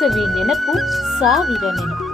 ಶೈಶವಿ ನೆನಪು ಸಾವಿರ ನೆನಪು.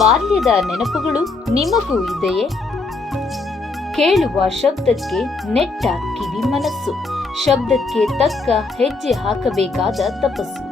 ಬಾಲ್ಯದ ನೆನಪುಗಳು ನಿಮಗೂ ಇದೆಯೇ? ಕೇಳುವ ಶಬ್ದಕ್ಕೆ ನೆಟ್ಟ ಕಿವಿ ಮನಸ್ಸು. ಶಬ್ದಕ್ಕೆ ತಕ್ಕ ಹೆಜ್ಜೆ ಹಾಕಬೇಕಾದ ತಪಸ್ಸು.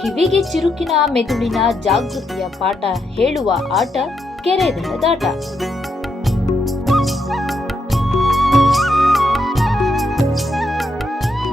ಕಿವಿಗೆ ಚಿರುಕಿನ ಮೆದುಳಿನ ಜಾಗೃತಿಯ ಪಾಠ ಹೇಳುವ ಆಟ ಕೆರೆದಡದಾಟ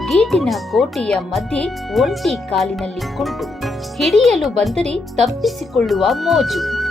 ಗೀಟಿನ ಕೋಟೆಯ ಮಧ್ಯೆ ಒಂಟಿ ಕಾಲಿನಲ್ಲಿ ಕುಂಟು. ಹಿಡಿಯಲು ಬಂದರೆ ತಪ್ಪಿಸಿಕೊಳ್ಳುವ ಮೋಜು.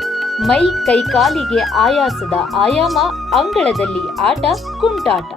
ಮೈ ಕೈಕಾಲಿಗೆ ಆಯಾಸದ ಆಯಾಮ, ಅಂಗಳದಲ್ಲಿ ಆಟ, ಕುಂಟಾಟ.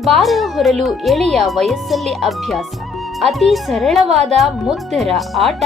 ಬಾರ ಹೊರಲು ಎಳೆಯ ವಯಸ್ಸಲ್ಲಿ ಅಭ್ಯಾಸ. ಅತಿ ಸರಳವಾದ ಮುದ್ದರ ಆಟ,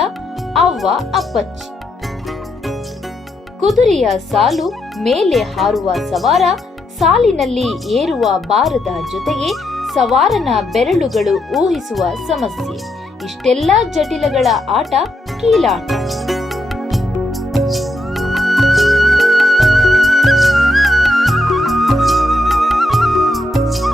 ಅವ್ವ, ಅಪ್ಪಚ್ಚಿ. ಕುದುರೆಯ ಸಾಲು, ಮೇಲೆ ಹಾರುವ ಸವಾರ, ಸಾಲಿನಲ್ಲಿ ಏರುವ ಬಾರದ ಜೊತೆಗೆ ಸವಾರನ ಬೆರಳುಗಳು ಊಹಿಸುವ ಸಮಸ್ಯೆ. ಇಷ್ಟೆಲ್ಲ ಜಟಿಲಗಳ ಆಟ ಕೀಲಾಟ.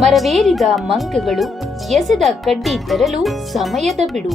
ಮರವೇರಿದ ಮಂಕಗಳು ಎಸೆದ ಕಡ್ಡಿ ತರಲು ಸಮಯದ ಬಿಡು.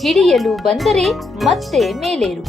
ಹಿಡಿಯಲು ಬಂದರೆ ಮತ್ತೆ ಮೇಲೇರು.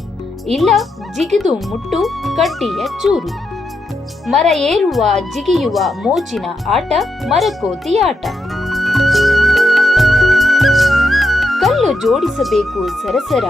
ಇಲ್ಲ ಜಿಗಿದು ಮುಟ್ಟು ಕಡ್ಡಿಯ ಚೂರು. ಮರ ಏರುವ ಜಿಗಿಯುವ ಮೋಜಿನ ಆಟ, ಮರಕೋತಿ ಆಟ. ಕಲ್ಲು ಜೋಡಿಸಬೇಕು ಸರಸರ,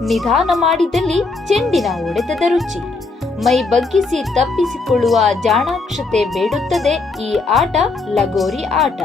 ನಿಧಾನ ಮಾಡಿದಲ್ಲಿ ಚೆಂಡಿನ ಒಡೆತದ ರುಚಿ. ಮೈ ಬಗ್ಗಿಸಿ ತಪ್ಪಿಸಿಕೊಳ್ಳುವ ಜಾಣಾಕ್ಷತೆ ಬೇಡುತ್ತದೆ ಈ ಆಟ, ಲಗೋರಿ ಆಟ.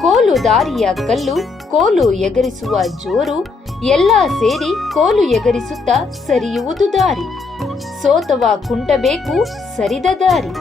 ಕೋಲು ದಾರಿಯ ಕಲ್ಲು, ಕೋಲು ಎಗರಿಸುವ ಜೋರು ಎಲ್ಲ ಸೇರಿ ಕೋಲು ಎಗರಿಸುತ್ತಾ ಸರಿಯುವುದು ದಾರಿ. ಸೋತವ ಕುಂಟಬೇಕು ಸರಿದ ದಾರಿ.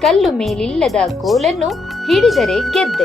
ಕಲ್ಲು ಮೇಲಿಲ್ಲದ ಕೋಲನ್ನು ಹಿಡಿದರೆ ಗೆದ್ದೆ.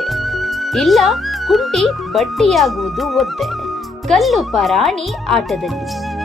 ಇಲ್ಲ ಕುಂಟಿ ಬಟ್ಟಿಯಾಗುವುದು ಒದ್ದೆ. ಕಲ್ಲು ಪರಾಣಿ ಆಟದಲ್ಲಿ.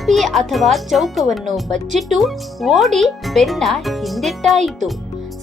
ಟೋಪಿ ಅಥವಾ ಚೌಕವನ್ನು ಬಚ್ಚಿಟ್ಟು ಓಡಿ ಬೆನ್ನ ಹಿಂದಿಟ್ಟಾಯಿತು.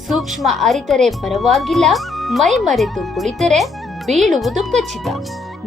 ಸೂಕ್ಷ್ಮ ಅರಿತರೆ ಪರವಾಗಿಲ್ಲ, ಮೈ ಮರೆತು ಕುಳಿತರೆ ಬೀಳುವುದು ಖಚಿತ.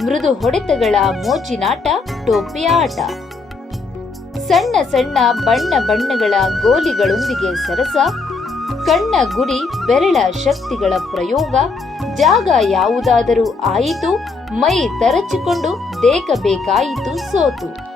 ಮೃದು ಹೊಡೆತಗಳ ಮೋಜಿನಾಟ ಟೋಪಿ ಆಟ. ಸಣ್ಣ ಸಣ್ಣ ಬಣ್ಣ ಬಣ್ಣಗಳ ಗೋಲಿಗಳೊಂದಿಗೆ ಸರಸ, ಕಣ್ಣ ಗುರಿ ಬೆರಳ ಶಕ್ತಿಗಳ ಪ್ರಯೋಗ. ಜಾಗ ಯಾವುದಾದರೂ ಆಯಿತು, ಮೈ ತರಚಿಕೊಂಡು ದೇಕಬೇಕಾಯಿತು ಸೋತು.